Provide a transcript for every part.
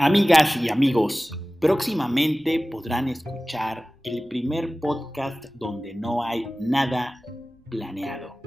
Amigas y amigos, próximamente podrán escuchar el primer podcast donde no hay nada planeado.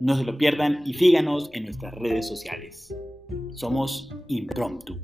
No se lo pierdan y síganos en nuestras redes sociales. Somos Impromptu.